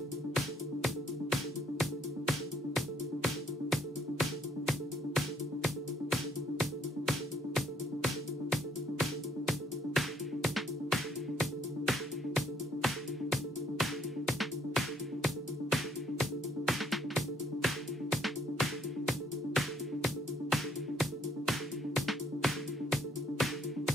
Thank you.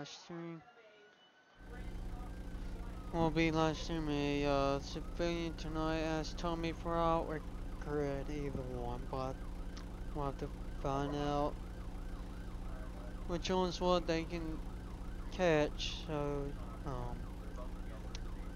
live stream. We'll be live streaming uh, civilian tonight as Tommy Frawn or Greg, either one, but we'll have to find out which one's what they can catch, so um,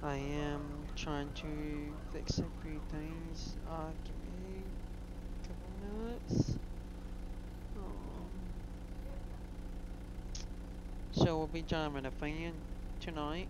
I am trying to fix a few things. Uh, give me a couple minutes. So we'll be driving a van tonight.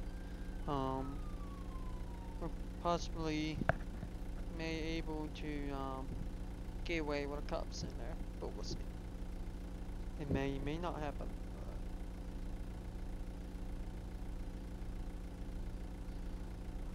Um, we're possibly may able to um, get away with the cops in there, but we'll see. It may may not happen. but-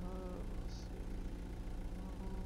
Uh, let's see. Um,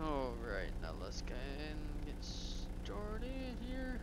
Alright, now let's go ahead and get started here.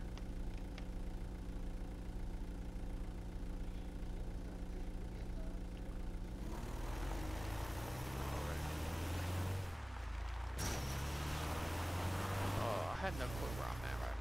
Oh, I had no clue where I'm at right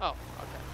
now. Oh, okay.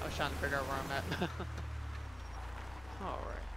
I was trying to figure out where I'm at. Alright.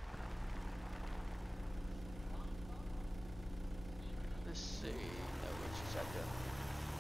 Let's see. No, we just have to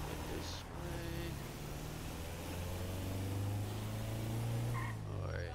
get this way. Alright.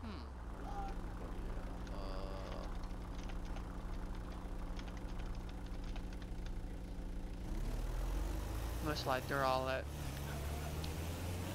Hmm. Uh. Looks like they're all at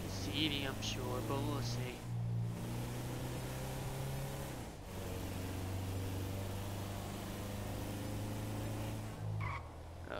CD, I'm sure, but we'll see. Uh,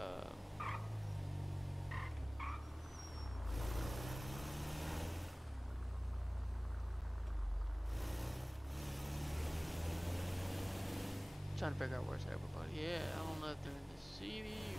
trying to figure out where's everybody. Yeah, I don't know if they're in the city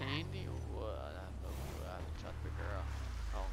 Sandy what. Uh, uh, oh, uh, I have no clue. I have to try to figure out. Oh.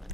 I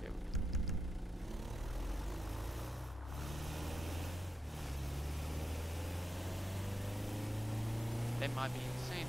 go. They might be insane,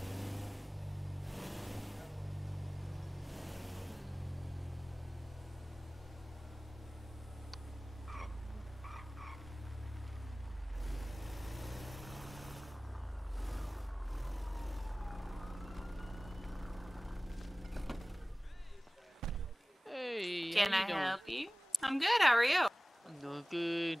Can I doing? help you? I'm good. How are you? I'm doing good.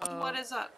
what Uh, is up?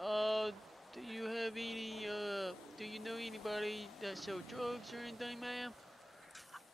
Uh, do you have any, uh, do you know anybody that sell drugs or anything, ma'am?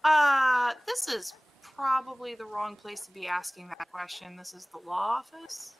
Uh, this is probably the wrong place to be asking that question. This is the law office.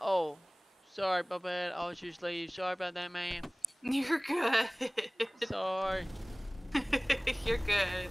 Oh, sorry, my bad. I was just leave. Sorry about that, ma'am. You're good. Sorry. You're good.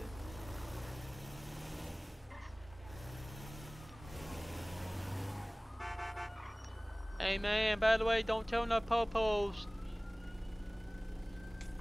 Hey, man, by the way, don't tell no popos.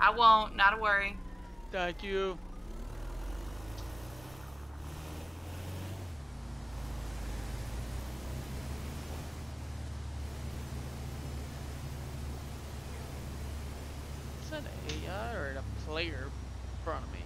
I won't. Not a worry. Thank you. Is that an AI or a player in front of me?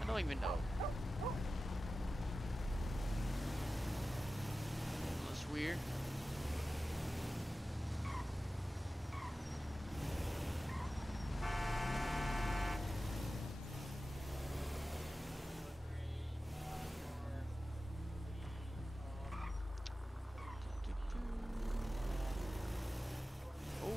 I don't even know. That's weird.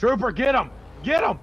Trooper, get him! Get him!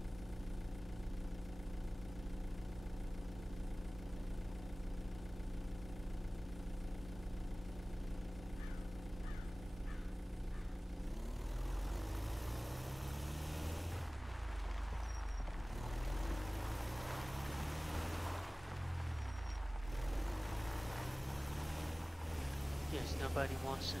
Guess nobody wants it.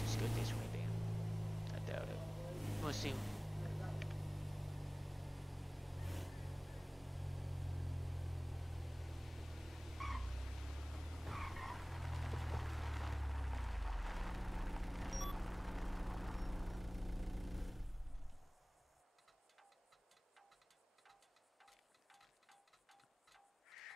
Just go this way then. I doubt it. We'll see.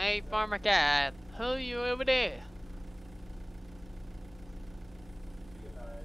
Hey, Farmer Cat, who are you over there?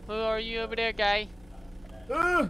Who are you over there, guy? Uh,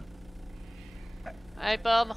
Hey, Bubba.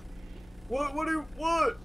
what? What do you what?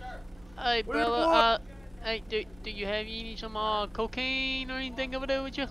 Hey, What brother. Uh, hey, do do you have any some uh cocaine or anything over there with you?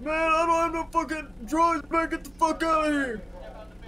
Man, I don't have no fucking drugs, man. Get the fuck out of here.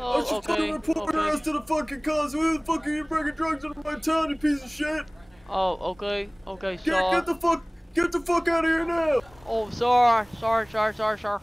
I Oh, should fucking okay. report your Okay. ass to the fucking cops. Who the fuck are you bringing drugs into my town, you piece of shit? Oh, okay. Okay, Get, get the fuck, get the fuck out of here now. Oh, sorry, sorry, sorry, sorry, sorry.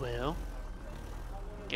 Well,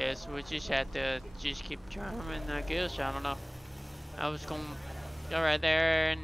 guess we just had to just keep trying, I guess. I don't know. I was gonna go right there and,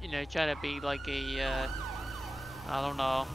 you know, try to be like a, uh, I don't know.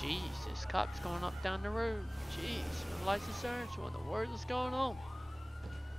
Jesus, cop's going up down the road. Jeez, lights and sirens. What the world is going on?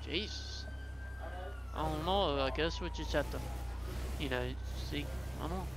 Jesus. I don't know. I guess we just have to, you know, see. I don't know.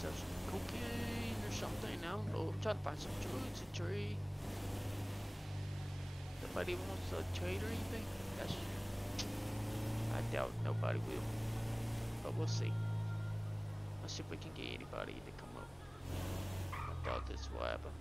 Some cocaine or something. I don't know. I'm trying to find some drugs to trade. Nobody wants to trade or anything. That's. I doubt nobody will. But we'll see. Let's see if we can get anybody to come up. I doubt this will happen.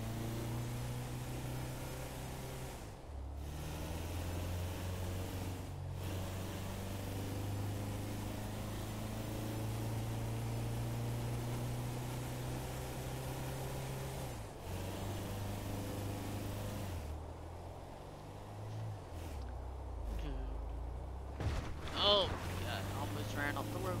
Oh, God, almost ran off the road.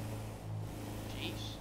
Jeez.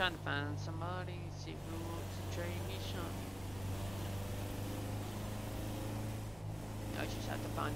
Trying to find somebody, see who wants to trade me something. I just have to find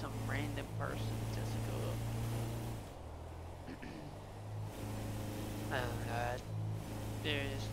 some random person just to go up. I don't know. There's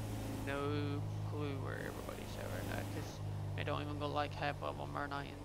no clue where everybody's at right now, cause I don't even go like half of them are not in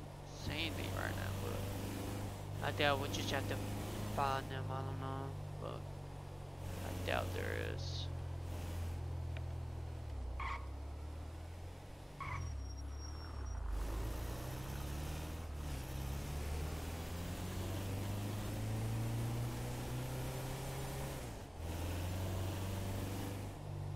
Sandy right now, but I doubt we'll just have to find them, I don't know, but I doubt there is.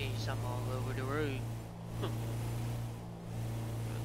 Jeez, I'm all over the road. Good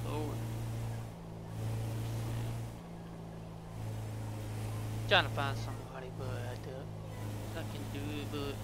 lord. Trying to find somebody, but uh, I can do it, but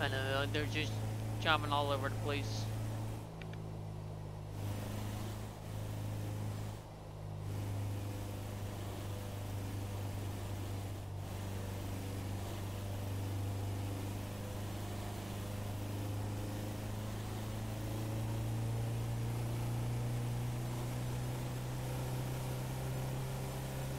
I know uh, they're just jumping all over the place.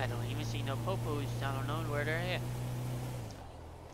I don't even see no popos. I don't know where they're at.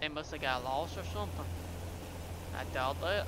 They must have got lost or something. I doubt that.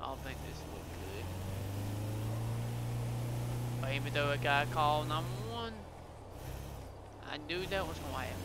I don't think this look good. But even though a guy called 911, I knew that was gonna happen.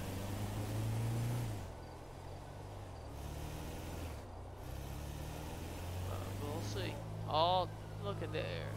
But we'll see. Oh, look at there.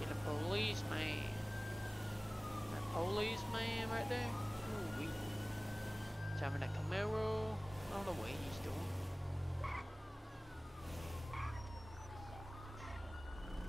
Get a policeman. A policeman right there. Ooh, we driving a Camaro. I don't know what he's doing.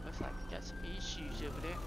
Looks like he got some issues over there.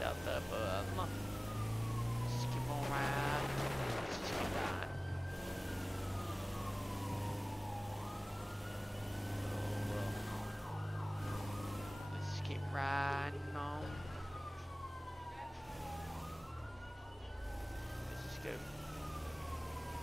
Doubt that, but. Uh, just keep on riding. Let's just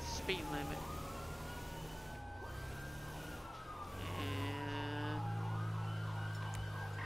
Speed limit.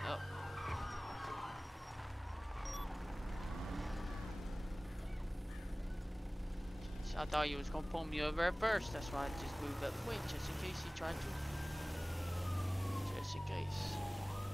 Oh. I thought you was gonna pull me over at first, that's why I just moved up the just in case he tried to. Just in case.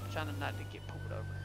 I'm trying to not to get pulled over.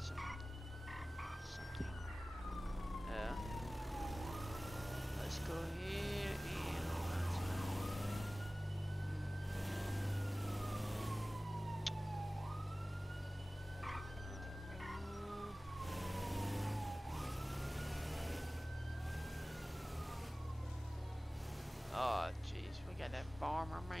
Oh, jeez, we got that farmer man.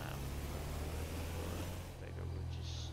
Um, figure we'll just just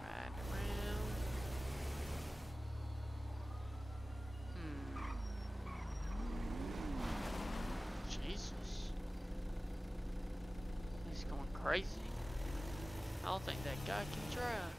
ride around. Hmm. Jesus. He's going crazy. I don't think that guy can drive.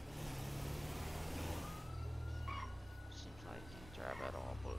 Seems like he can't drive at all, but.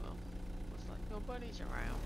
Well, looks like nobody's around.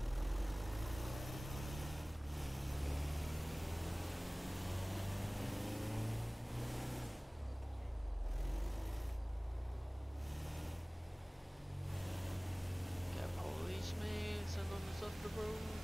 Got policemen sitting on the side of the road.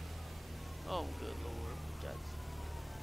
Oh, good lord. Got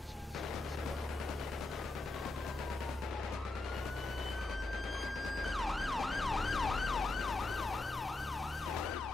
Jesus.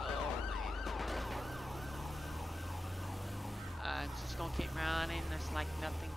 Oh, man. I'm just gonna keep running. There's like nothing.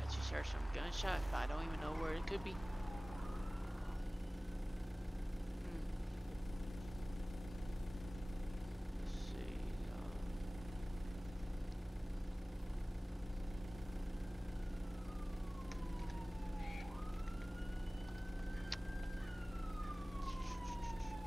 I just heard some gunshots, but I don't even know where it could be. Hmm. Let's see. Um,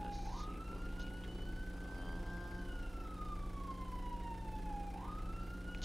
let's see what we can do. Um,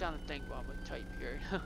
trying to think what I'm gonna type here.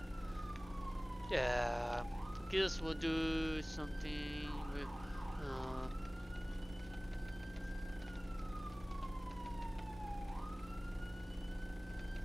Yeah, guess we'll do something with uh,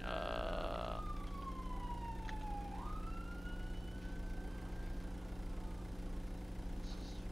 uh,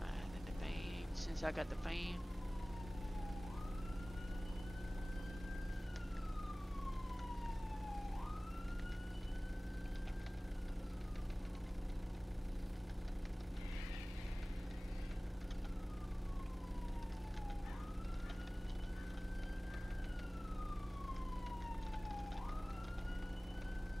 right in the fan. Since I got the fan.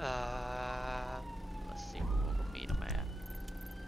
Uh, let's see where we'll meet them at.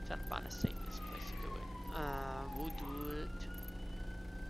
Trying to find the safest place to do it. Uh, we'll do it.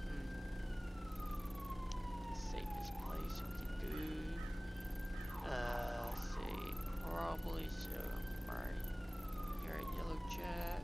Hmm. The safest place we can do. Uh, let's see. Probably so. Right. You're at Yellow Jack.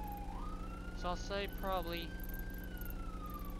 So I'll say probably.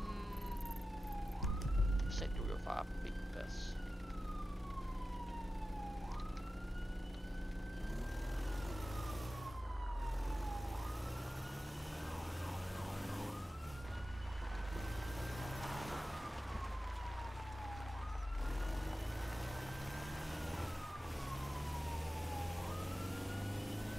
Hmm. Say 305.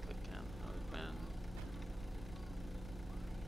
if we can open.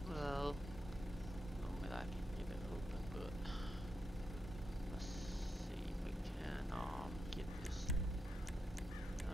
Well, normally I can get it open, but let's see if we can um get this.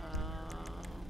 Um,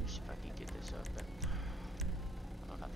let's see if I can get this open.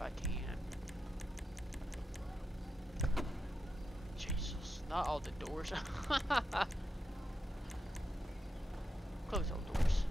I can. Jesus, not all the doors. Close all doors.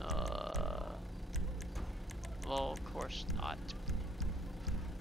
Uh, well, of course not.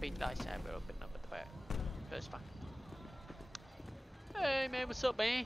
Be nice to have it open up at the back. It's fine. Hey man, what's up, man?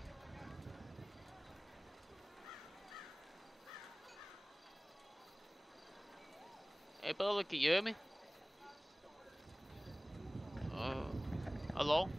Hey, Bill, look at you, hear me? Uh, hello?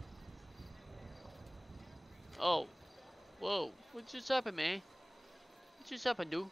Oh, whoa, what just happened, man? What just happened, dude?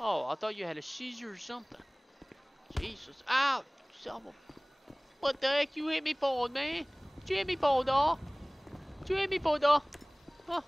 Oh, I thought you had a seizure or something. Jesus, ow, a- What the heck you hit me for, man? Did you hit me for? Did you hit me for, dawg? Huh?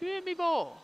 You hit me for?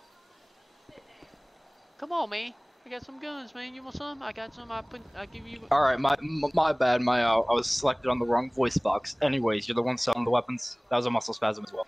Come on, man. I got some guns, man. You want some? I got some. I put. I give you. All right, my my bad. My uh, I was selected on the wrong voice box. Anyways, you're the one selling the weapons. That was a muscle spasm as well.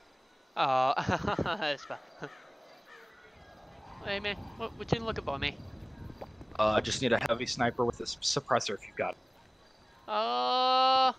Oh, that's fine. hey man, what, what you looking for, man? Uh, I just need a heavy sniper with a suppressor if you've got. it. Uh,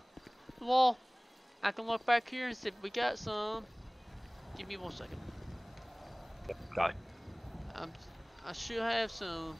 well, I can look back here and see if we got some. Give me one second. Got it. I'm, I should have some.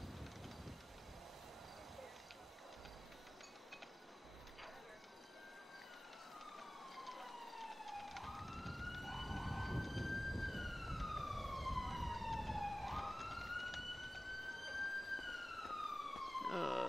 Uh,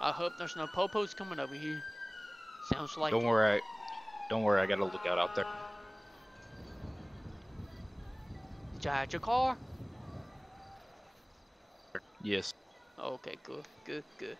I hope there's no popos coming over here. Sounds like Don't worry. I, don't worry. I got a lookout out out there. Did you hide your car? Yes. Oh, okay, good, good, good.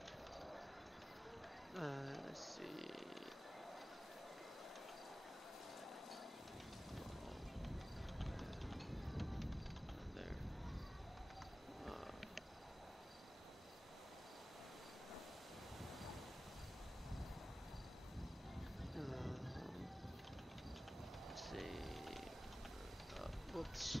Whoops.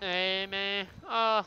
Hey man, uh,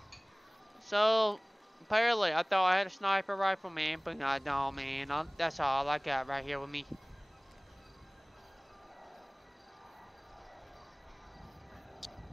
so apparently I thought I had a sniper rifle, man, but I don't, man. I, that's all I got right here with me.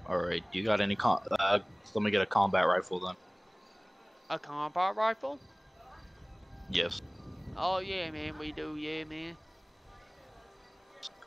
All right. You got any con? Uh, let me get a combat rifle then. A combat rifle? Yes. Oh yeah, man, we do, yeah, man.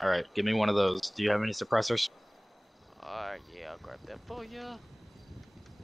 All right. Give me one of those. Do you have any suppressors? Alright, yeah, I'll grab that for you.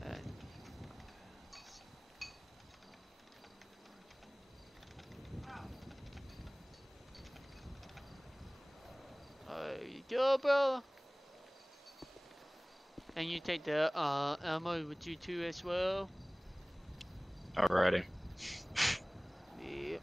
And There you go, bro. And you take the uh, ammo with you too as well. Alrighty. Yeah.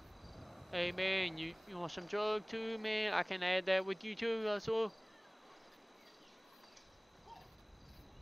Hey man, you, you want some drug too, man? I can add that with you too as well.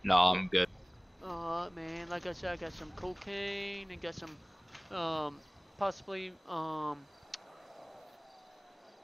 No, I'm good. Alright, man. Like I said, I got some cocaine and got some, um, possibly, um,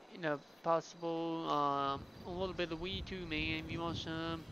you know, possible, um, a little bit of weed too, man. If you want some.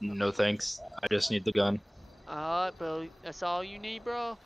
No thanks. I just need the gun. Alright, bro. That's all you need, bro.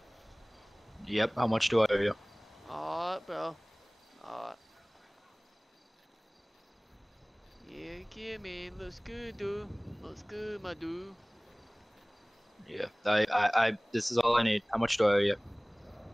Yep. How much do I owe you? Alright, bro. Alright. Yeah, man. Looks good, dude. Looks good, my dude. Yeah. I, I, I. This is all I need. How much do I owe you?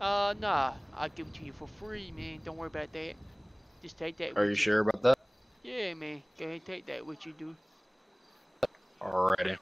Uh, nah. I'll give it to you for free, man. Don't worry about that. Just take that Are with you sure about that? Yeah, man. Go ahead and take that with you, dude. Alrighty.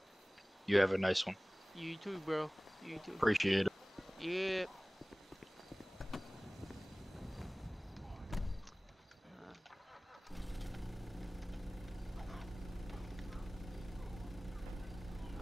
You have a nice one. You too, bro. You too. Appreciate it. Yeah.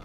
Uh,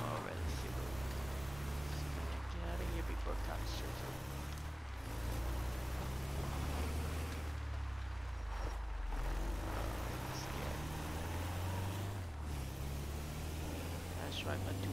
Alright, let's see what Get out of here before cops shows up. Scared. That's right, dude.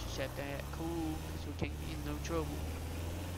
Just have to act cool, cause we can't be in no trouble.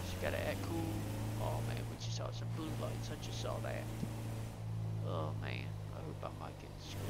Just gotta act cool. Oh man, we just saw some blue lights. I just saw that. Oh man, I hope I'm not getting screwed.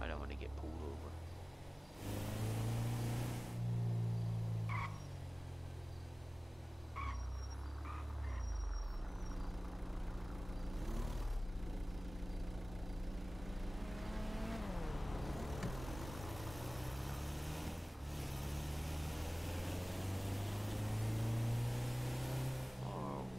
I don't want to get pulled over.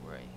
Alright.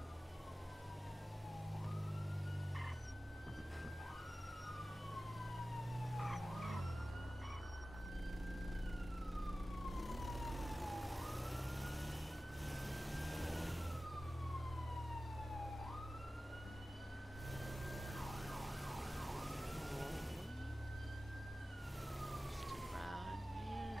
Just around here.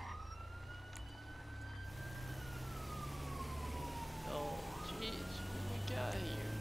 Jeez, what we got here?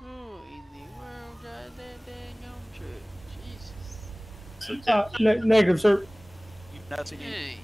Who in the world got that dang on truck? Jesus. Uh, ne- negative, sir. Hey.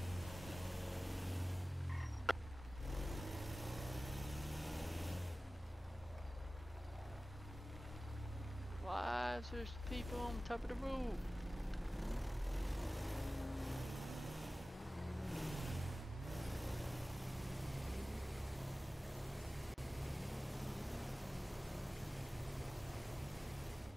Why is there people on top of the roof?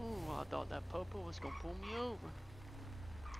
Ooh, I thought was gonna pull me over.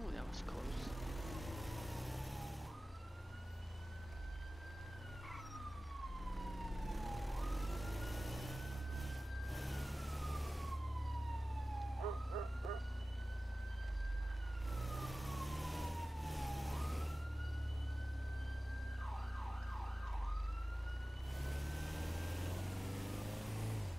Oh, that was close.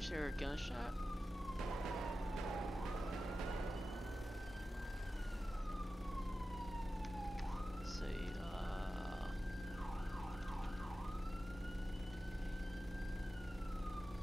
Is a gunshot? Let's see, uh... let's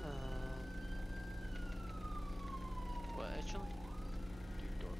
Uh, see. What, actually? Do door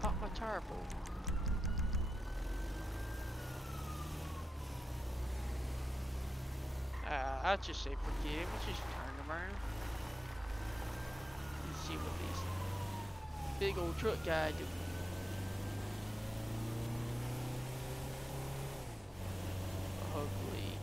clip. Full. Uh, I'll just say forgive. Let's just turn around. And see what these big old truck guy do. Hopefully,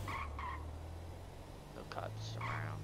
no cops around.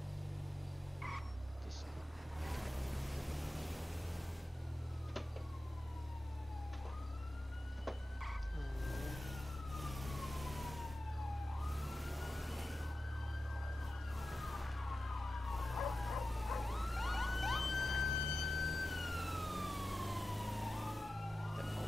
Just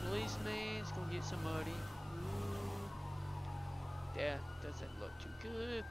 The policeman's gonna get some money. Ooh. That doesn't look too good.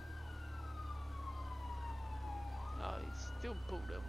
Oh, he's still pulled up.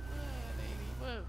Well,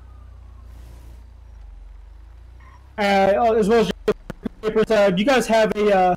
whoa. Uh, oh, as well as your papers, uh, you guys have a, uh,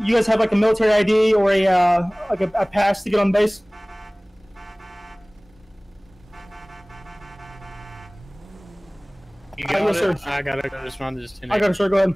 you guys have like a military ID or a, uh, like a, a pass to get on base? You Uh, yes, it? sir. I gotta go respond to this tonight. I got it, sir. Go ahead.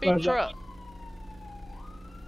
Big Where's that? Uh, truck.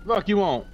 Fuck you want?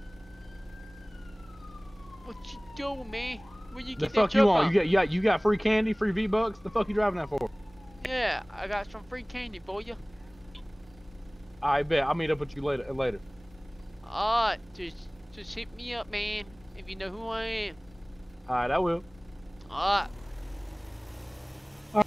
What you doing, man? Where you The get fuck that you want? You got you got you got free candy, free V bucks. The fuck you driving that for? Yeah, I got some free candy for you. I bet. I'll meet up with you later. Uh, later. Alright, just just hit me up, man. If you know who I am. All right, I will. Alright. Uh.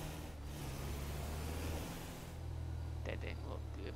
That didn't look good.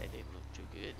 that didn't look too good.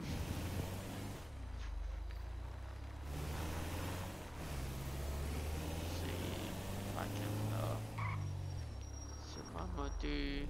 see if I can uh so what I'm gonna do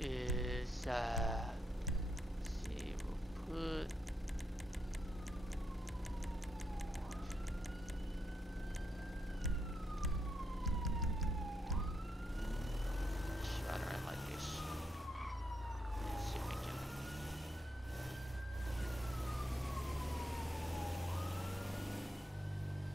is uh see we'll put Shut around like this. Let's see if we can.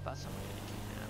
Find somebody to kidnap.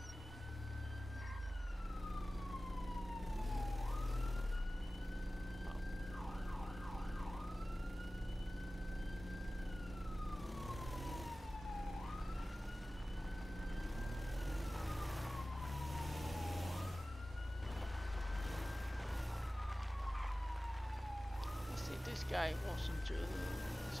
Let's see, this guy wants some drugs.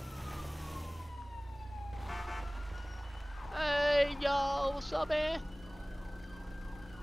Hey, y'all, what's up, man?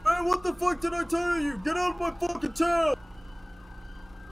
Hey, what the fuck did I tell you? Get out of my fucking town!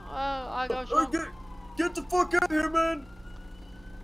Uh, I got Hey, some. get, get the fuck out of here, man!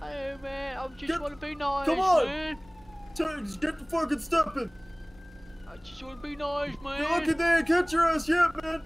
Hey, man, I just Get- want to be nice, come on. man. Change, get the fucking stepping! I just want to be nice, man. You're they ain't catch your ass yet, man!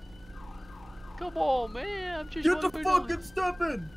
Come on, man. I'm just Get the fucking nice. stepping!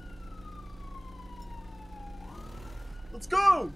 Let's go!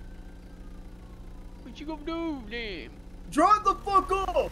What you gonna do, then? Drive the fuck off!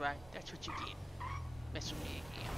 Right. That's what you get. Mess with me again.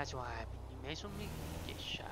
That's what happened. You mess with me, get shot.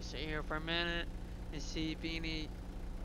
Sit here for a minute and see if any,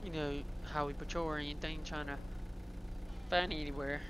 you know, how we patrol or anything, trying to find anywhere.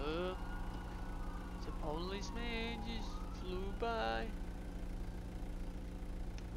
Oh, the policeman just flew by.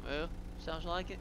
Well, sounds like it.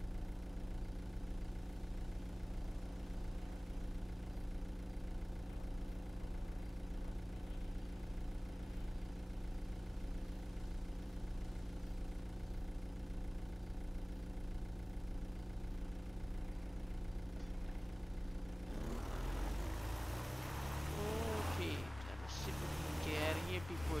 Okay, let's see if we can get out of here before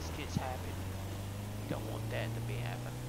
gets happen. Don't want that to be happening.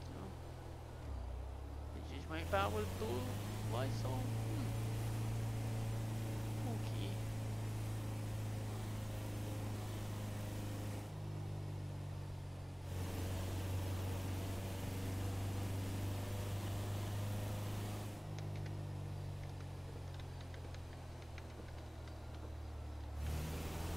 So, it just went by with blue lights on. Hmm. Okay.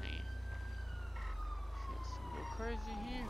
Man. Shit's a little crazy here.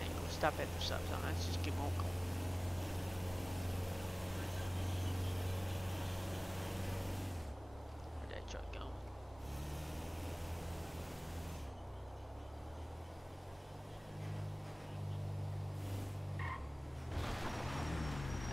Ain't gonna stop at the stop sign. Let's just keep on going. Where that truck going?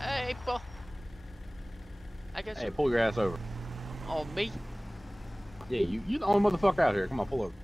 Hey, April. I guess. Hey, pull your ass over. Oh, me? Yeah, you you're the only motherfucker out here. Come on, pull over.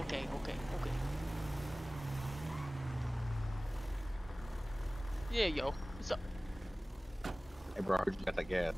Okay, okay, okay. Yeah, yo. What's up? Hey, bro, I heard you got that gas.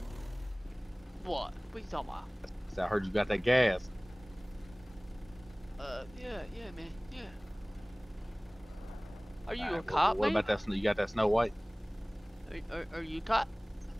What? What you talking about? I, said, I heard you got that gas. Uh, yeah, yeah, man, yeah. Are you a cop, what, what about that? Snow? You got that Snow White? Are, are, are you a cop?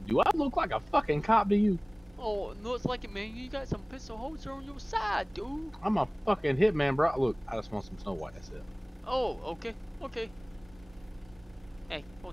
Do I look like a fucking cop to you? Oh, looks like it, man. You got some pistol holster on your side, dude. I'm a fucking hitman, bro. Look, I just want some Snow White. That's it. Oh, okay, okay.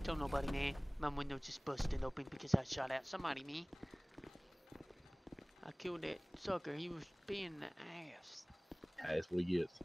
Don't nobody, man. My window just busted open because I shot at somebody, me. I killed that sucker. He was being the ass. That's what he gets.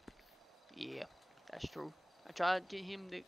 Yeah, that's true. I tried to get him to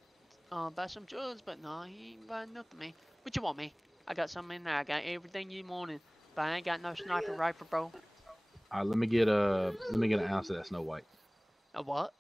uh, buy some drugs, but nah, he ain't buying nothing, man. What you want, man? I got something in there. I got everything you wanted, but I ain't got no sniper rifle, bro. All right, let me get a let me get an ounce of that Snow White. A what?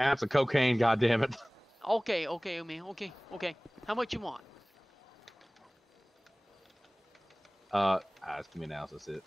Ounce of cocaine, goddamn it. Okay, okay, man. Okay, okay. How much you want? Uh, ask me now. ounce. That's it.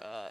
Uh.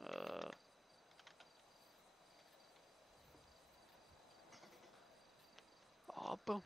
Uh. Oh, boom.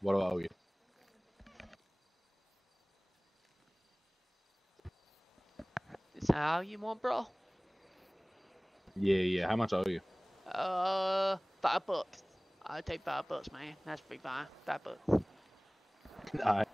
What about you? Is that how you want, bro? Yeah, yeah. How much are you? Uh, five bucks. I'll take five bucks, man. That's pretty fine. Five bucks. All right.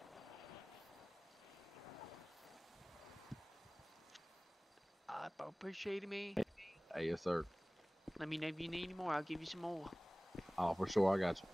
I appreciate it, man. Hey, yes, sir. Let me know if you need any more. I'll give you some more. Oh, for sure. I got you.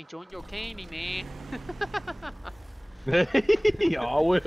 Enjoy your candy, man. you. I will.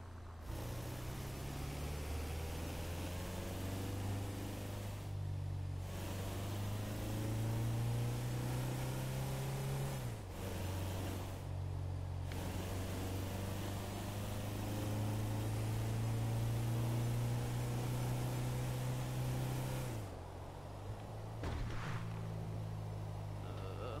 Uh,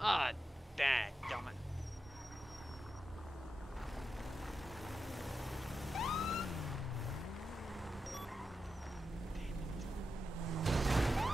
Ah, dang, gummit.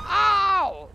Ow!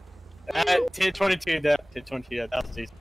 Uh, 1022, that 1022, that, that was decent.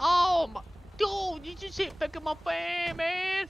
Oh my, dude, you just hit back in my fan, man.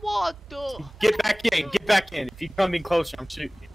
What the? Get back in, get back in. If you come in closer, I'm shooting you.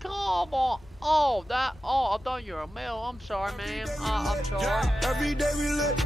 Come on. Oh, that. Oh, I thought you were a male. I'm sorry, man. Uh, I'm sorry. Every day we lit.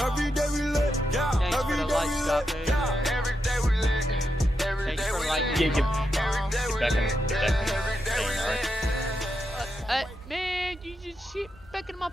Every day we lit. Thanks for the day light we stuff, lit. dude. Every day we lit. Every Thanks day for we lighting lit. Get, get, Every day we get back in, lit. get back in. Back in my.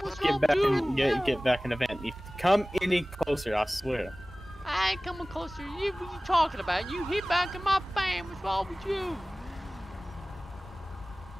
What's Get wrong back you? in, get, get back in the. If you come any closer, I swear. I ain't coming closer you. What you talking about? You hit back in my fan. What's wrong with you?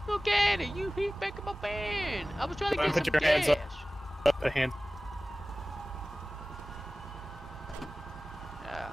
Look at it. You hit back in my fan. I was trying to get ahead, some put your hands up. Up a hand. Yeah.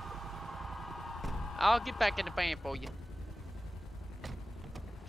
I'll get back in the van for you.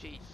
Jesus.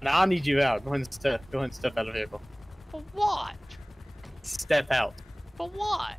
Now I need you out. Go ahead and step, go ahead and step out of the vehicle. For what? Step out. For what?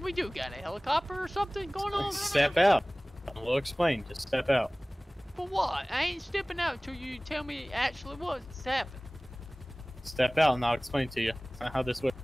We do got a helicopter or something going on? Step out. I'll explain. Just step out. For what? I ain't stepping out until you tell me actually what's happened. Step out and I'll explain to you. That's not how this works.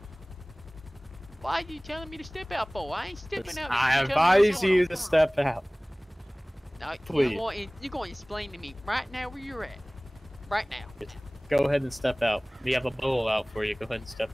Why are you telling me to step out for? I ain't stepping out. I until you tell me what's advise you to step out. Now, please. You're going, you're going to explain to me right now where you're at. Right now. Go ahead and step out. We have a BOLO out for you. Go ahead and step.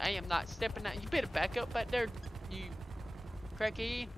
I am not stepping out. You better back up back there, you cracky.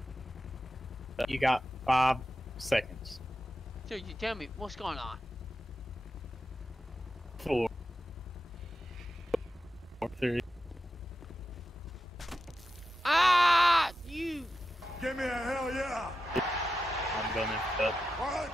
You got five seconds. So you tell me what's going on. Four. Four, three. Ah, you. Give me a hell yeah. I'm going to step. What?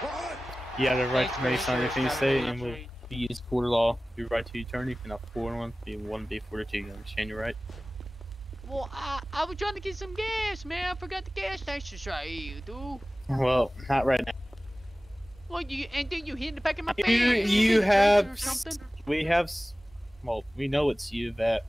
What? You have the right to make the sign service, anything you Captain say, Williams and will be used court of law. Your right to you attorney cannot four one, be one, be four two. You understand your right? Well, I, I was trying to get some gas, man. I forgot the gas station's right here, dude. Well, not right now. Well, you and then you hit in the back of my You- fan? you been have something? We have, well, we know it's you that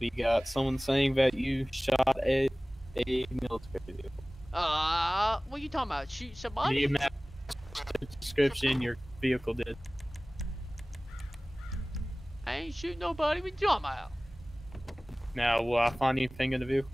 we got someone saying that you shot a a military vehicle. Uh, what you talking about? Shoot somebody? You the description your vehicle did. I ain't shooting nobody. What you talking about? Now, will I find anything in the vehicle?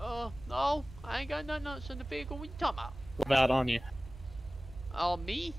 Uh, no, I ain't got nothing else in the vehicle. What you talking about? What about on you? Oh, me?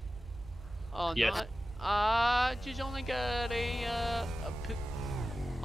Oh, Yes. not. I just only got a, uh, a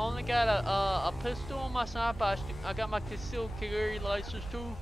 only got a, uh, a pistol on my side, but I, I got my concealed carry license too.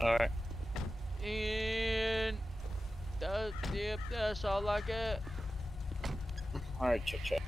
Alright. And that, yep, that's all I got. Alright, check, check.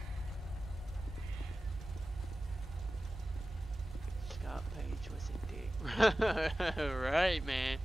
Scott Page was a dick. right, man.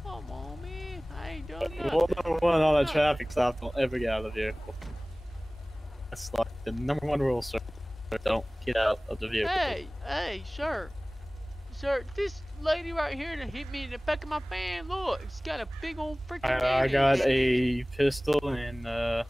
Come on, man. I ain't done nothing. Rule number one all a traffic stop, don't ever get out of the vehicle. That's like the number one rule, sir. Don't get out of the vehicle. Hey, hey, sir. Sir, this lady right here that hit me in the back of my fan, look, it's got a big old freaking I, I got a pistol and uh,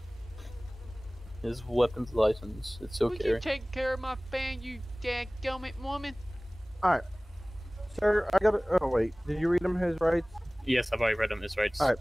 his weapons license. It's okay. Would you take care of my fan, you dadgummit woman? Alright. Sir, I got. Oh wait, did you read him his rights? Yes, I've already read them. his right. Alright.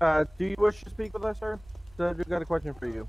Uh, do you wish to speak with us, sir? Judge, we got a question for you.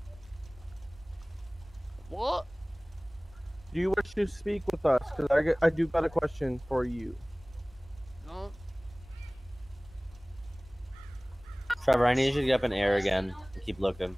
What? Do you wish to speak with us? Cause I, got- I do got a question for you. No. Trevor, I need you to get up in air again and keep looking.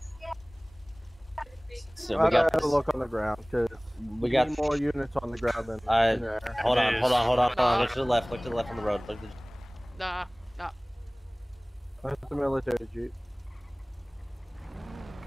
So I we got gotta this. look on the ground, cause We got. more units on the ground than I- in the air. Hold on, hold on, hold on, hold on. Look to the left. Look to the left on the road. Look to the Nah. nah. That's the military jeep.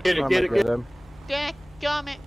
Get it, I'm get it, gonna get it. him. Dadgummit.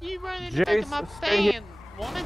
You running in the back of my Jace, stay here. fan, woman.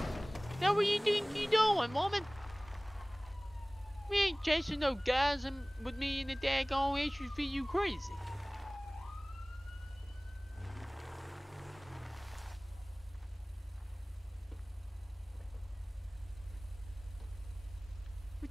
That what you think you doing, woman? We ain't chasing no guys and with me in the daggone HUV, you crazy.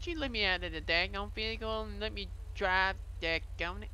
You let me out of the daggone vehicle and let me drive, daggone it?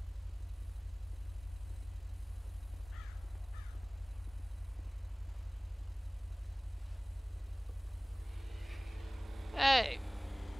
Hey,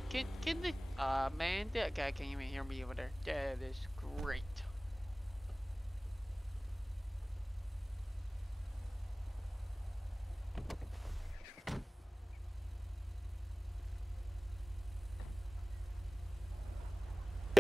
can can the uh man that guy can't even hear me over there. That is great.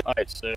Alright, so uh,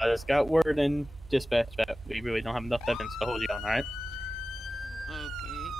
I just got word in dispatch that we really don't have enough evidence to hold you on, alright? Okay.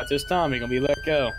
At this time, you're gonna be let go.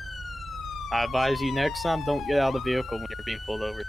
I advise you next time, don't get out of the vehicle when you're being pulled over.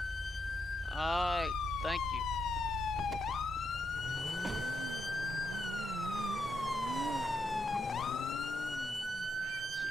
Alright, thank you.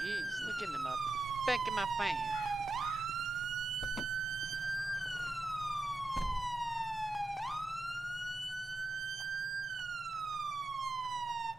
Jeez, look at my back of my fan.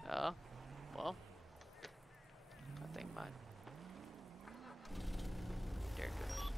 Uh, well, I think mine. There it goes.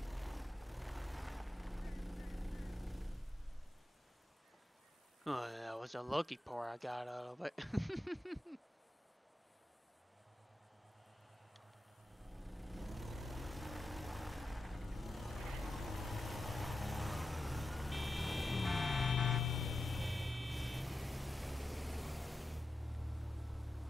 Oh, lucky part I got out of it.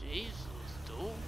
Jesus, dude.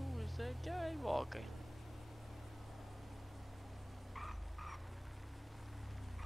Who is that guy walking?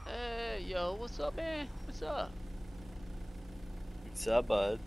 Hey, yo, what's up, man? What's up? What's up, bud?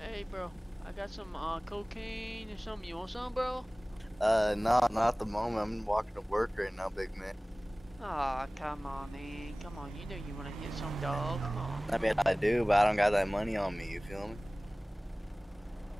Hey, bro. I got some uh, cocaine or something. You want some, bro? Uh, no, not at the moment. I'm walking to work right now, big man. Aw, come on, man. Come on, you know you wanna hit some dog. Come on. I mean, I do, but I don't got that money on me. You feel me?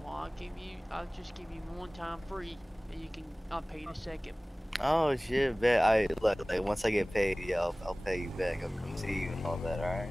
Well, I'll give you. I'll just give you one time free, and you can. I'll pay you the second. Oh shit, bet I look like once I get paid, yeah, I'll, I'll pay you back. I'll come see you and all that. All right.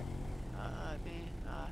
Uh, man. Uh,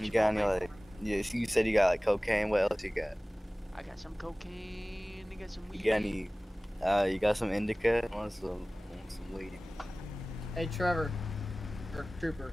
You got any like? Yeah, you said you got like cocaine. What else you got? I got some cocaine. I got some weed. You got any? Uh, you got some indica? I want some, I want some weed. Hey, Trevor. Or Trooper.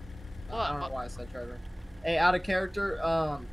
What? I don't know why I said Trevor. Hey, out of character, um,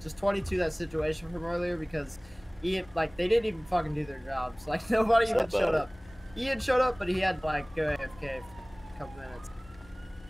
just 22 that situation from earlier because Ian, like, they didn't even fucking do their jobs. Like, nobody even What's up, showed bud? up. Ian showed up, but he had, like, go AFK for a couple minutes.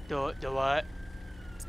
Do do what?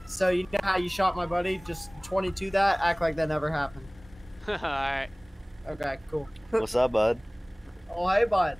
So, you know how you shot my buddy? Just 22 that? Act like that never happened. Alright. Okay, cool. What's up, bud? Oh, hey, bud.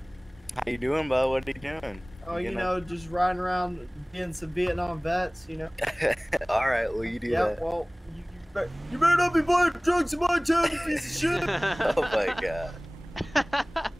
How you doing, bud? What are you doing? Oh, you Getting know, just riding around being some Vietnam vets, you know? All right, well you do Yeah, that. well, you, you, better, not be buying drugs in my town, you piece of shit! oh my god.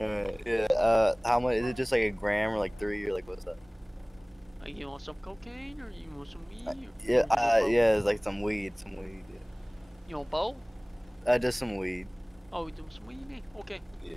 Uh, yeah. Uh, how much is it? Just like a gram or like three or like what's that? Uh, you want some cocaine or you want some weed? or you Yeah. want Uh, both? yeah. It's like some weed. Some weed. Yeah. You want both? Uh, just some weed. Oh, you doing some weed, man? Okay. Yeah.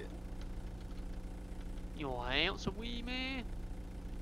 You want an ounce of weed, man?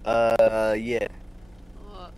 Uh, yeah. Uh,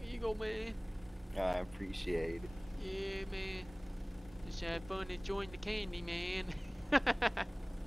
here you go, man. I appreciate it. Yeah, man. Just had fun enjoying the candy, man.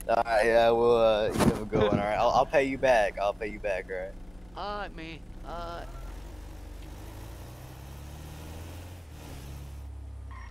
All right. Yeah. Well, uh, you have a good one. All right. I'll, I'll pay you back. I'll pay you back. All right. Alright, man. Alright.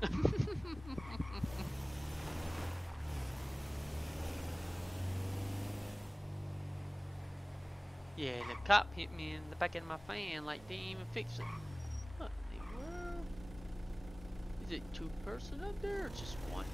yeah, the cop hit me in the back of my fan like they didn't even fix it. What in the world? Is it two person up there or just one?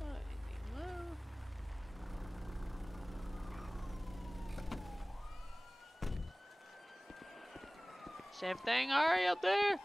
What in the world? Is everything alright out there?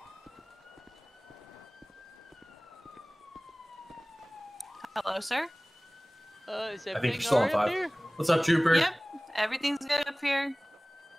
Hello, sir. Uh, is I think you're still on alright five. there? What's up, Trooper? Yep, everything's good up here.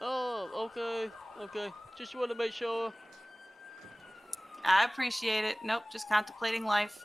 Oh, okay, okay. Just want to make sure. I appreciate it. Nope, just contemplating life.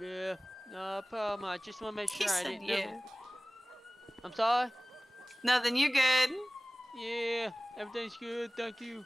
Yeah, no problem. I just want to make He sure I didn't. yeah. never- I'm sorry. Nothing, you're good. Yeah, everything's good. Thank you.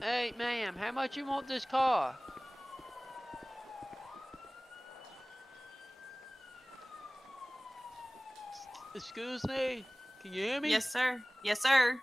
hey, ma'am, how much you want this car? Excuse me. Can you hear me? Yes, sir. Yes, sir.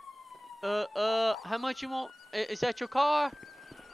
Uh, uh, how much you want? Is that your car?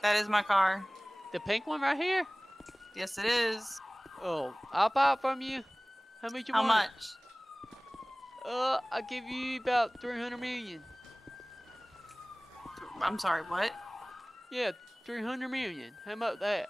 That is my car. The pink one right here? Yes, it is. Oh, I'll buy it from you. How much you How want? much? Uh, I'll give you about 300 million. I'm sorry, what? Yeah, 300 million. How about that?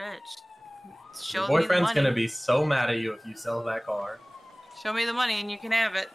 Bitch. Your Show me the boyfriend's money. gonna be so mad at you if you sell that car. Show me the money and you can have it.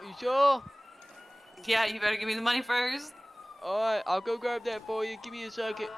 Are you sure? Yeah, you better give me the money first. Alright, I'll go grab that for you. Give me a second.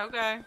Okay.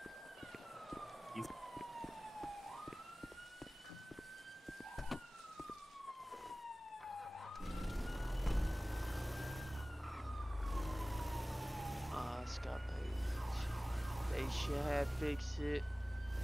Uh, Scott Page. They should have fixed it.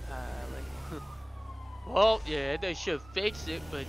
Uh, like, well, yeah, they should fix it, but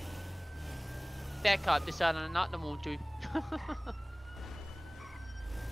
that cop decided not to want to.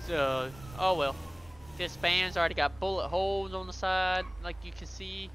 so, oh well. This van's already got bullet holes on the side, like you can see.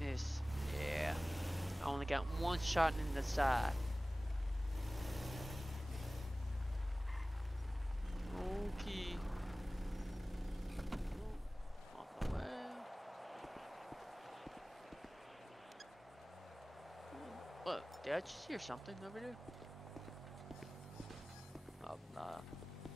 This, yeah. I only got one shot in the side. Okay. On the way. Did I just hear something over there? Oh, nah.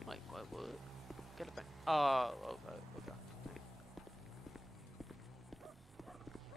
Wait, what? What? Get it back. Oh, okay, okay.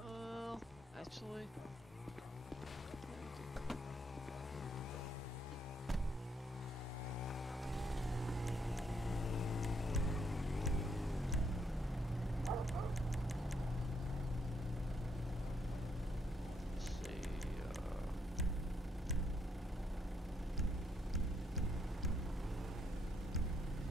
Uh, actually.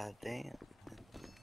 God damn.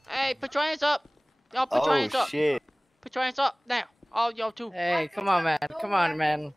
Hey, put your hands up. Y'all put your Oh hands up. shit. Put your hands up now. All y'all too. Hey, come on, man. Come on, man.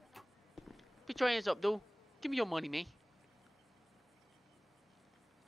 Put your hands up, dude. Give me your money, man.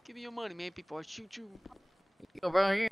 Give me your money, man, before I shoot you. Go bro, here.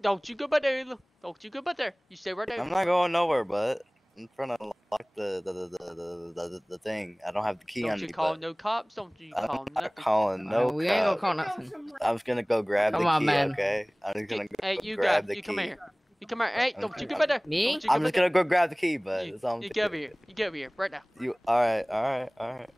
Don't you go back there. look. Don't you go back there. You stay right there. I'm not going nowhere, but I'm trying to unlock the the the the the, the, the, the thing. I don't have the key Don't on you me. call no cops. Don't you I'm call not nothing. calling no. we ain't gonna call nothing. I'm just gonna go grab Come the on, key, man. okay? I'm just gonna go Hey, you grab got. the You key. come here. You come here. Hey, I'm don't you gonna- go back there. Me? Don't I'm just gonna go grab the key, but You, that's all I'm you gonna get over here. You get over here right now. You all right? All right? All right.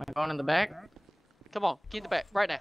Am I going in the back? Come on, get in the back right now.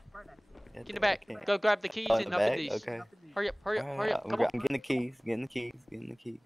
Get in the back. Go grab the keys Oh, in and the open back? these. Okay. Hurry up, hurry up, hurry up. I'm, Come on. I'm getting the keys. Getting the keys. Getting the keys.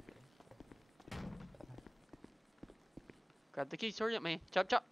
Grab the keys. Hurry up, man. Chop, chop.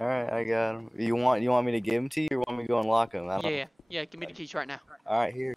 All right, I got them. You want you want me to give them to you, or want me to go unlock them? I don't, Yeah, yeah. Give me the keys right now. All right, here.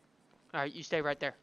All right, you stay right there.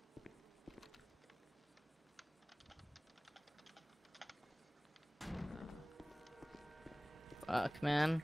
Fuck, man.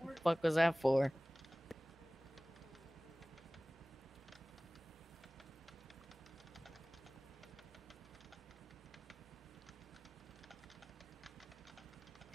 What the fuck was that for?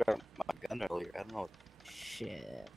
Grabbed my gun earlier. I don't know. Shit.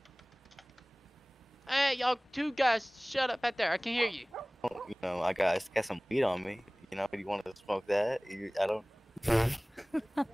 Hey, y'all two guys, shut up back there. I can hear you. Oh, you know, I got I got some weed on me. You know, you want to smoke that? You, I don't.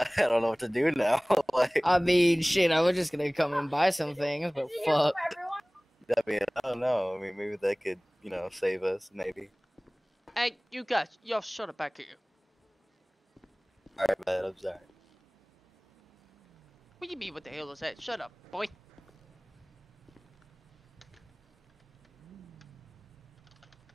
I don't know what to do now. like, I mean, shit, I was just gonna come and buy some things, but fuck. I mean, I don't know. I mean, maybe that could, you know, save us. Maybe. Hey, you guys, y'all shut up back here. All right, man. I'm sorry. What do you mean? What the hell is that? Shut up, boy.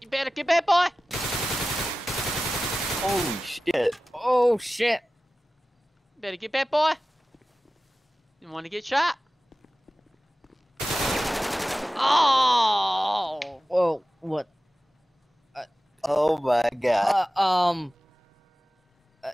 You better get back, boy. Holy shit! Oh shit. Better get back, boy. You want to get shot? Oh! Whoa, what? Oh my god. Uh, um. Uh,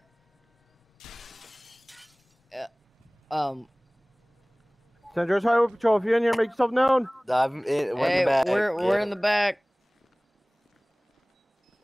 uh, um. San Highway Patrol, if you're in here, make yourself known. I'm in. We're in Hey, the back. we're we're yeah, in the back.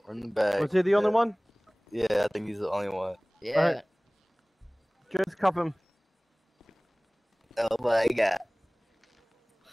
We're in the back. Was he the only one? Yeah, I think he's the only one. Yeah. Alright. Just cuff him. Oh my god.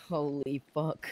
Holy fuck.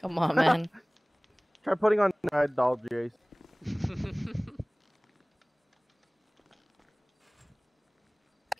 Come on, man. Try putting on uh, doll Jace.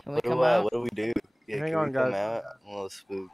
Can we What do, come uh, out? what do we do? Yeah, Hang can on, we come guys. out? I'm a little spooked.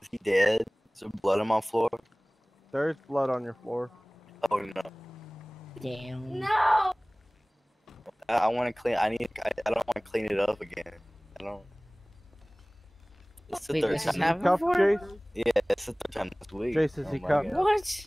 Is he dead? Is there blood on my floor? There's blood on your floor. Oh no. Damn. I, I want to clean. I need. I, I don't want to clean it up again. I don't. It's the Wait, third time. happened Cuff before? Jace? Yeah, it's the third time this week. Jace, is Oh he my cuffed? What?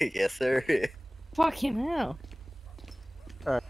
yes, sir. Fucking hell. Alright.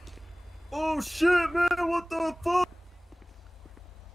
Oh shit, man! What the fuck?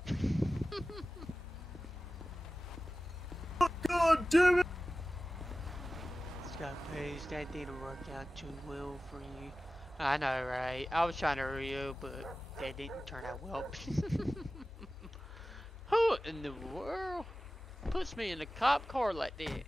God damn it! Scott Page, that didn't work out too well for you. I know, right? I was trying to you, but that didn't turn out well. Who in the world puts me in a cop car like that?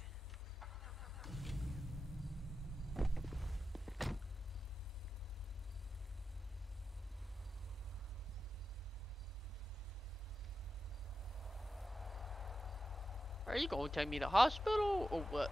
Are you going to take me to the hospital or what?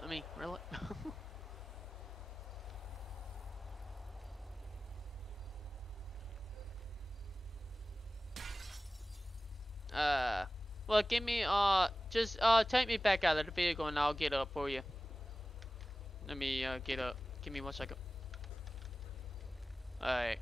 I mean, really? uh, well, give me, uh, just, uh, take me back out of the vehicle and I'll get up for you. Let me, uh, get up. Give me one second. Alright,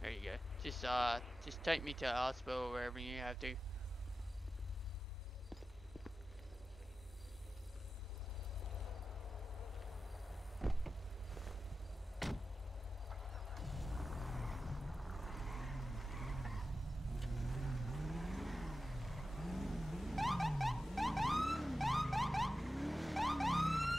there you go. Just, uh, just take me to the hospital wherever you have to.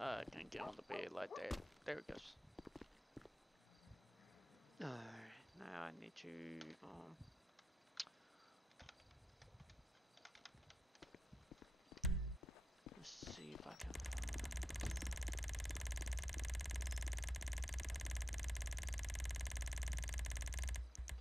I can't get on the bed like that. There it goes. Alright, now I need to, um... Let's see if I can...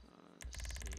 Uh, let's see...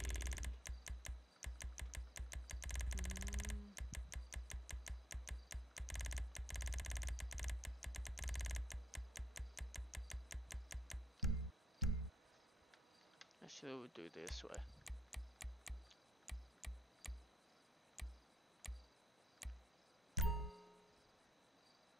Mm. I should do this way.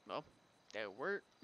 Well, that worked.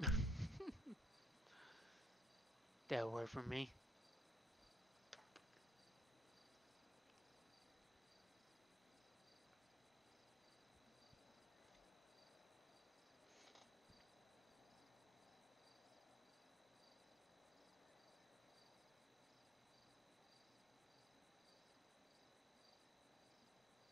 that worked for me.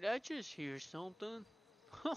Did I just hear something? yeah,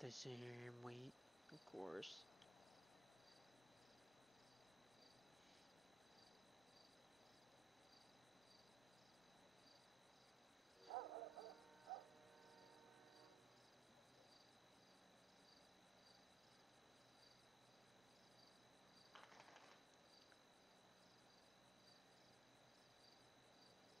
they sit here and wait, of course.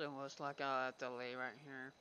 It looks like I'll have to lay right here.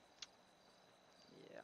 Yeah.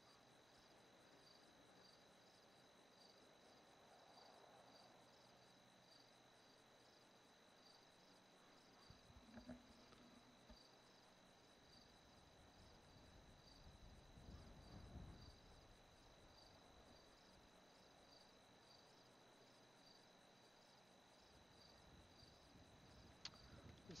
Let's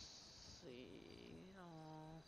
see. Oh.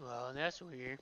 Well, that's weird.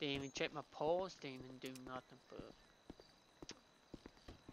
Didn't even check my pulse, didn't even do nothing but.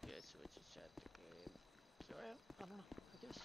Guess just have to go. So, I don't know, I guess.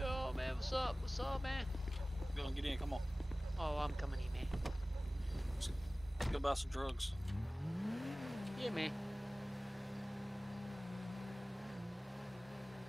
Yo, man, what's up? What's up, man? Go and get in, come on. Oh, I'm coming in, man. Let's go buy some drugs. Yeah, man.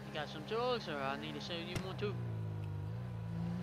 You got some drugs, or I need to sell you one too?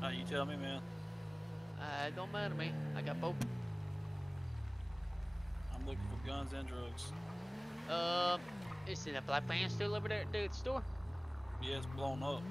Uh, you tell me, man. Uh, don't matter, man. I got both. I'm looking for guns and drugs. Uh, is it a black van still over there at the store? Yeah, it's blown up.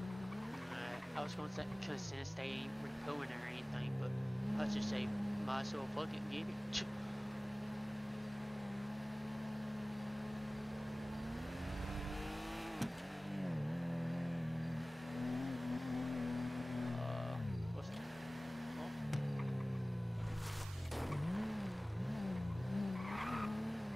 Alright, I was gonna say, cause since they ain't going or anything, but let's just say, might as well fucking get it.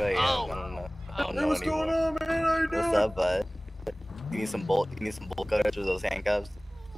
Right, yeah, Oh. I don't know. I don't Hey, know what's anymore. going on, man? How you doing? What's up, bud? You need some bolt. You need some bolt cutters or those handcuffs.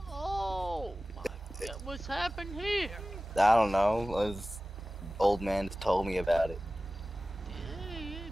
Oh my god, what's happened here? I don't know. This old man just told me about it. Yeah, yeah,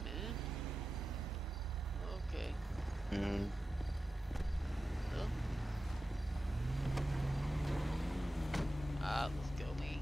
man. Okay. Mm. Ah, let's go, me.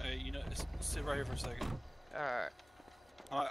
Hey, you know, s- sit right here for a second. Alright. Alright,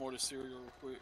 I'm to get you some more of this cereal real quick.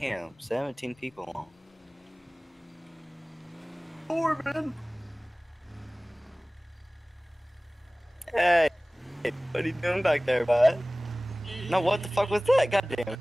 Damn, 17 people on. Four, man. Hey, what are you doing back there, bud? No, what the fuck was that? Goddamn.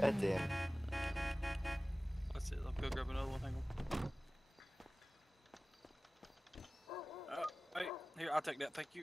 Goddamn. That's it. I'll go grab another one. Hang on. Uh, hey, here, I'll take that. Thank you.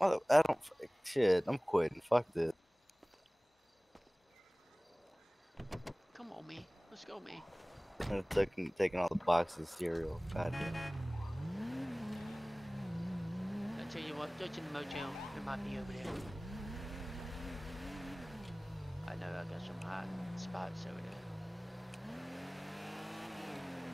Mother, I don't. Shit, I'm quitting. Fuck this. Come on, me. Let's go, me. I'm taking taking all the boxes of cereal. Goddamn. I tell you what, judge in the motel. It might be over there. I know I got some hot spots over there.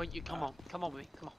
Wait, you come on. Come on with me. Come on.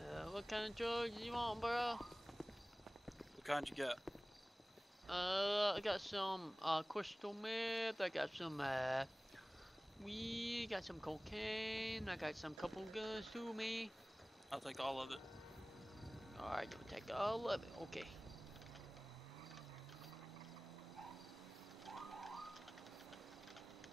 Uh, what kind of drugs you want, bro? Kind you got? Uh, I got some uh crystal meth. I got some uh weed. Got some cocaine. I got some couple guns too, me. I'll take all of it. All right, you take all of it. Okay.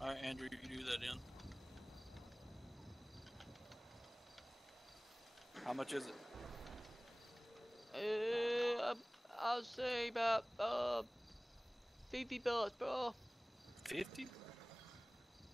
All right, Andrew, you do that in. How much is it? Uh, I'll say about uh fifty bucks, bro. Fifty?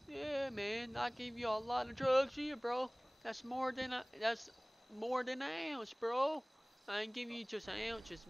Yeah, man. I give you a lot of drugs here, bro. That's more than a that's more than an ounce, bro. I ain't giving you just an ounce. It's,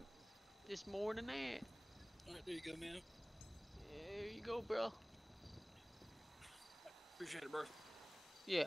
it's more than that. All right, there you go, man. There you go, bro. Appreciate it, bro. Yeah.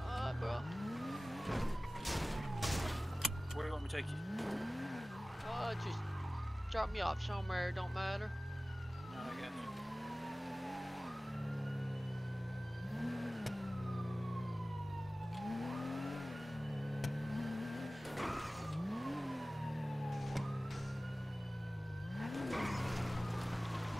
Alright, bro. Where do you want me to take you? Uh, just drop me off somewhere. it Don't matter. All right, I got you.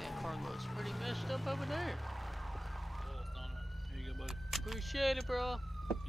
That car looks pretty messed up over there. Oh, it's on it. Here you go, buddy. Appreciate it, bro.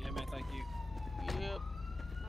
Yeah, man, thank you. Yep.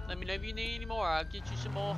Let me know if you need any more. I'll get you some more.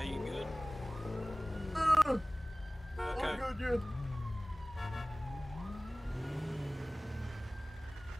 Hey, you good? Okay. I'm good,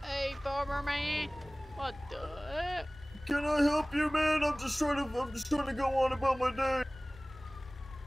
Hey, farmer man. What the heck? Can I help you, man? I'm just trying to, I'm just trying to go on about my day.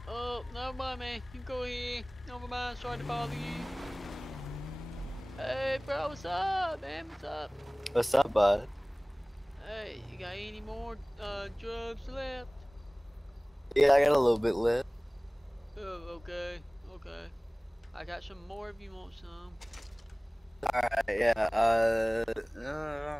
Oh, never mind, man. You go ahead. Never mind. Sorry to bother you. Hey, bro, what's up, man? What's up? What's up, bud? Hey, you got any more uh, drugs left? Yeah, I got a little bit left. Oh, okay, okay. I got some more if you want some. Alright, yeah, uh, uh,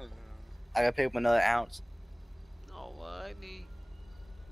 I gotta pick up another ounce. Alright, me.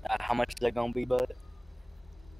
Uh, how much is that gonna be, bud?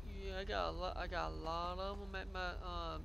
Yeah, I got a lot. I got a lot of them at my um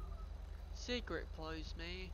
secret place, man.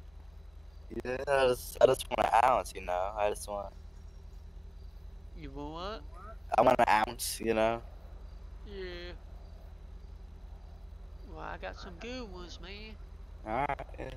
Yeah, I just, I just want an ounce, you know. I just want, You want what? I want an ounce, you know. Yeah. Well, I got some good ones, man. Alright, yeah.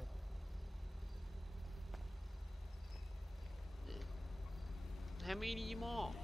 How many do you want?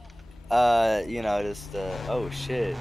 Uh, you know, just, uh, oh shit.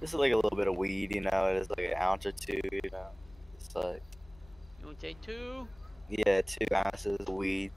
This is like a little bit of weed, you know. It's like an ounce or two, you know. It's like, You want to take two? yeah, two ounces of weed.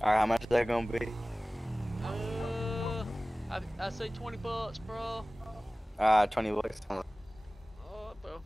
Alright, how much is that gonna be? Uh, I I say twenty bucks, bro. Uh, 20 bucks. Oh, bro.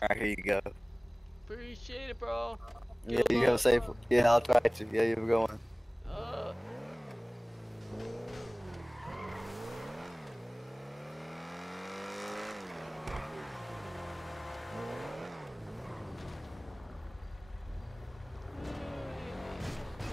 Alright, here you go. Appreciate it, bro. Yeah, you go safe. Yeah, I'll try to. Yeah, you're going. Uh.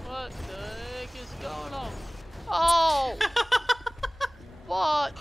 What the heck is going on? Oh!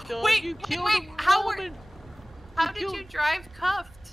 What? Wait, you wait, killed wait, a how were- woman. How did you drive cuffed?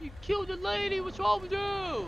You killed a lady. What's wrong with you?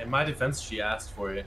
In my defense, she asked for it.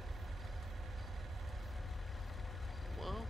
Well,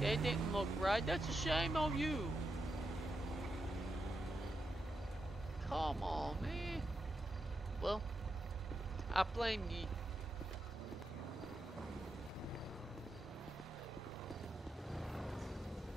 that didn't look right. That's a shame on you. Come on, man. Well, I blame you.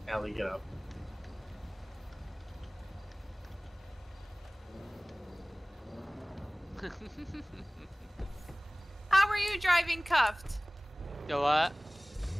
Allie, get up. How are you driving cuffed? Go what?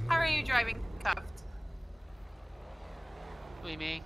How are you driving cuffed? What do you mean?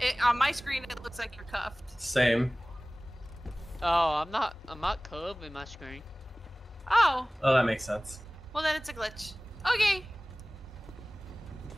It, on my screen, it looks like you're cuffed. Same. Oh, I'm not. I'm not covering my screen. Oh, Oh, that makes sense. well then it's a glitch. Okay.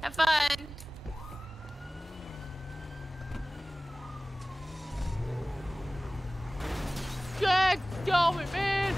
Have fun. God damn it, man!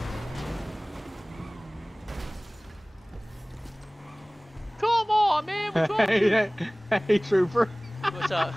Come on, man. What's wrong with you? hey, hey, hey, trooper. What's up?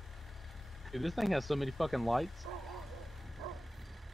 Dude, this thing has so many fucking lights.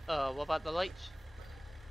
uh, what about the lights?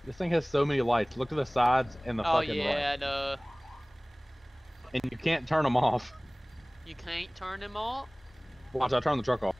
This thing has so many lights. Look at the sides and the oh fucking yeah, right. and uh, And you can't turn them off. you can't turn them off. Watch, I turn the truck off.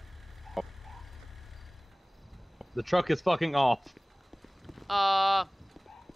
The truck is fucking off. Uh,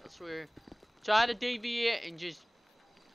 that's weird. Try to deviate and just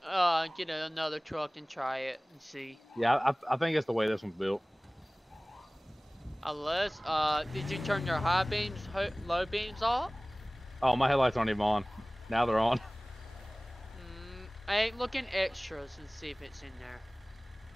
uh get another truck and try it and see. Yeah, I, I think that's the way this one's built. Unless uh, did you turn your high beams, ho- low beams off? Oh, my headlights aren't even on. Now they're on. Mm, I ain't looking extras and see if it's in there.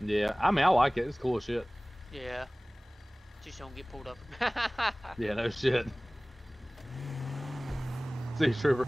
Yeah, I mean, I like it. It's cool as shit. Yeah. Just don't get pulled up. Yeah, no shit. See you, Trooper.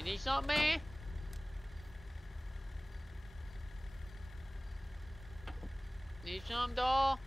You need something, man? Need some, doll?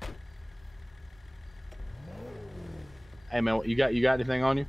Hey man, you got you got anything on you?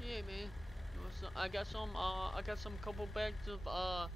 Yeah, man. You want some- I got some. Uh, I got some couple bags of uh,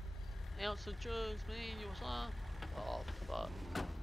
ounce of drugs, man. You want some? Oh fuck.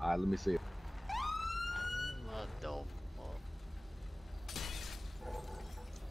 All right, let me see it. What the fuck?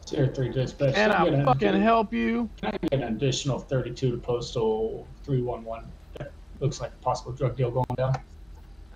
Tier 3 dispatch. Can I'm I fucking help you? Can I get an additional 32 to postal 311? That looks like a possible drug deal going down.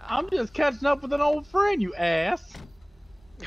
I'm just catching up with an old friend, you ass.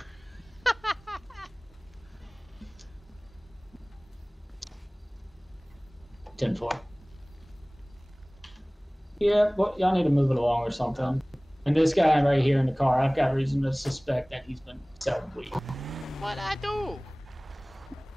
Ten four. Yeah, well, y'all need to move it along or something. And this guy right here in the car, I've got reason to suspect that he's been selling weed. What I do?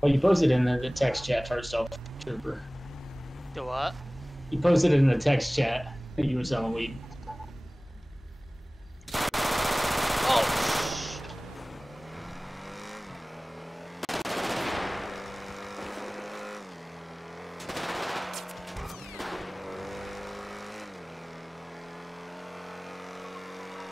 Well, you posted in the, the text chat first off, trooper. Do what? You posted in the text chat that you were selling weed. Oh.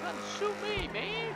Trying to shoot me, man.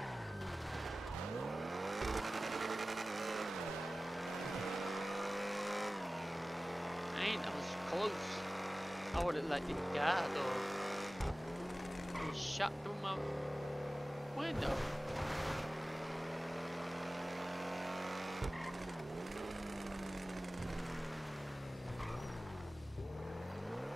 Man, that was close. I would have let the guy though. He shot through my window.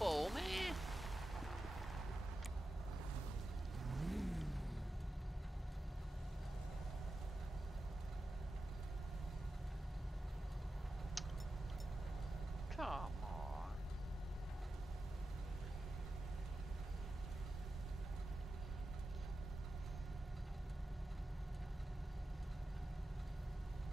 Me man?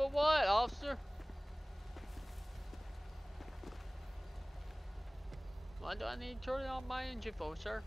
For what, officer? Why do I need to turn on my engine for, sir?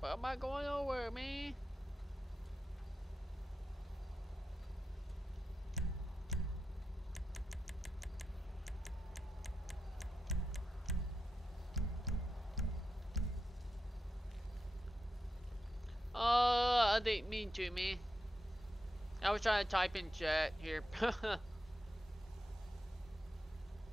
What am I going over, man? Oh, I didn't mean to, me. I was trying to type in chat here.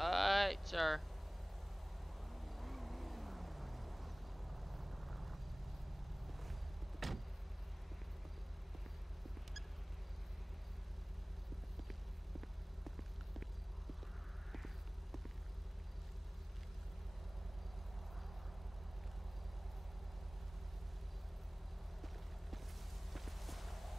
Alright, sir.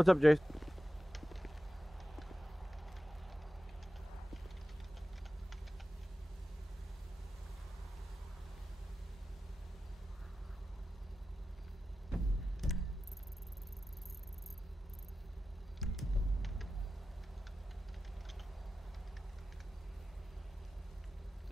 What's up, Jace?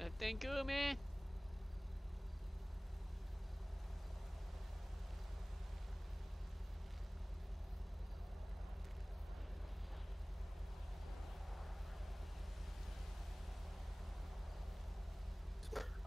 Everything good, man?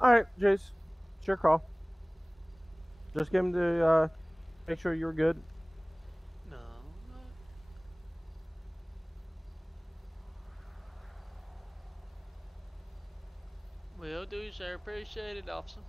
All right, Jace. It's your call. Just give him to uh, make sure you're good. No. Will do, sir. Appreciate it, officer.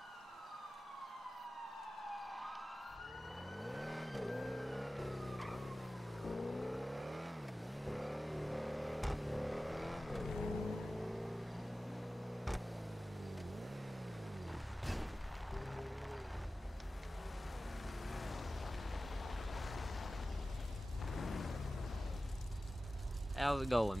How's it going?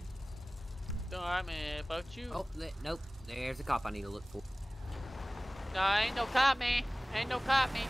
Alright, man. About you? Oh, th- nope. There's a cop I need to look for. Nah, ain't no cop, man. Ain't no cop, man.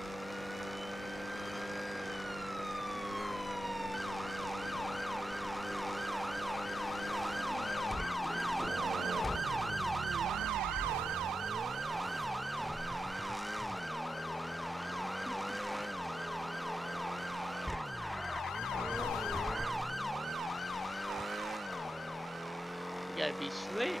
Gotta be slick.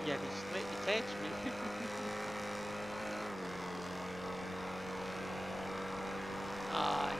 You gotta be slick to catch me. Ah,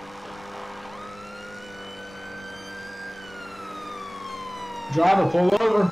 Driver, pull over.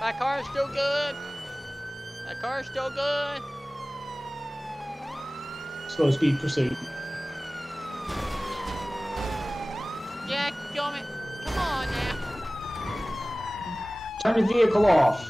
my car's still good. My car's still good. Slow speed pursuit. Yeah, kill me. Come on now. Turn the vehicle off.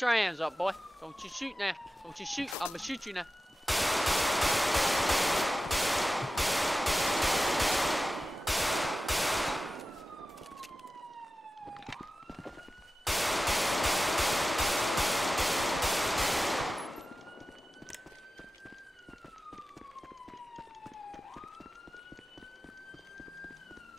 Get your hands up, boy. Don't you shoot now. Don't you shoot. I'ma shoot you now.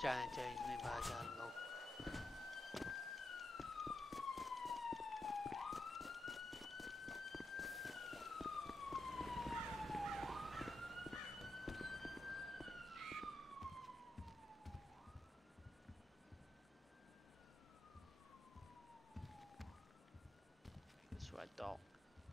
trying to change me, but I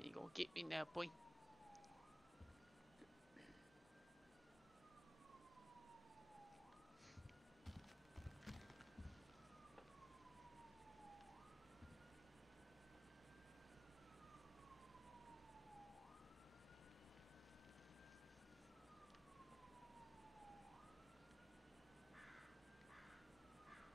You gonna get me now, boy?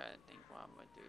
Try to think what I'm gonna do.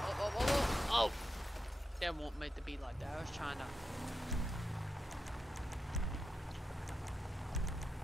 Oh, oh, oh, oh, oh! That won't meant to be like that. I was trying to.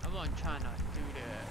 I wasn't trying to do that.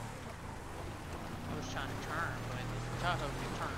I was trying to turn, but Tahoe can turn.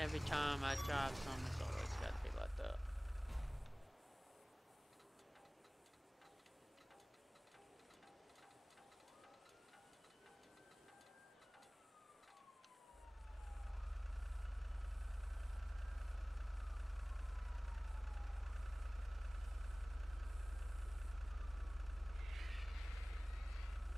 Every time I drive some, it's always got to be like that.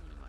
Anyway.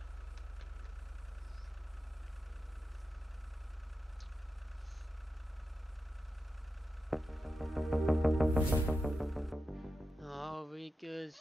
Week is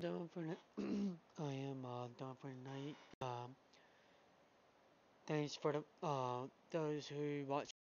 done for I am uh, done for the night. Um, thanks for the uh those who watched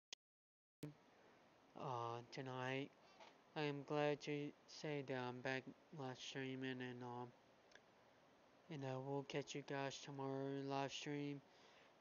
uh tonight. I am glad to say that I'm back live streaming and um you know we'll catch you guys tomorrow live stream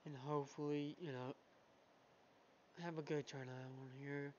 and hopefully you know have a good turnout here.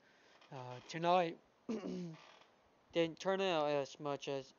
Uh, tonight didn't turn out as much as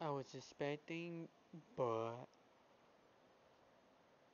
I was expecting, but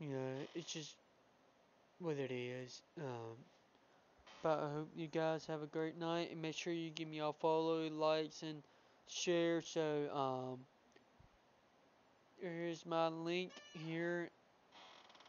you know it's just what it is. Um, but I hope you guys have a great night and make sure you give me a follow, likes, and share. So um, here's my link here,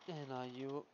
and uh, you.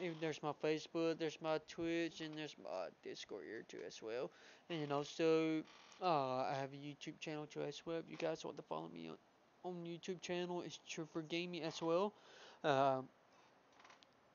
There's my Facebook, there's my Twitch, and there's my Discord here too as well. And also, uh, I have a YouTube channel too as well. If you guys want to follow me on, on YouTube channel, it's Trooper Gaming as well. Um,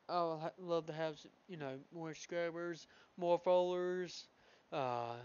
I would love to have you know more subscribers, more followers, uh,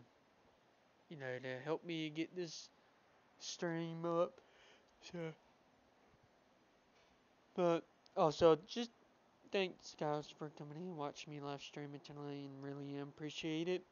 you know to help me get this stream up. So, but also just thanks guys for coming in and watching me live streaming tonight, and really appreciate it.